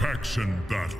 Faction battle.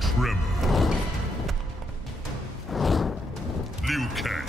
Tremor. Liu Kang.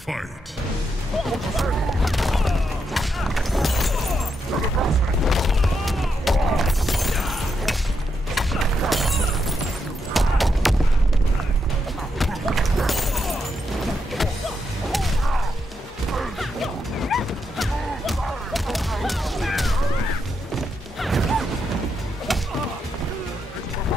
Fight!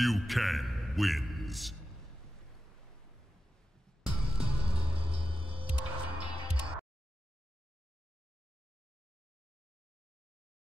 Liu Kang wins.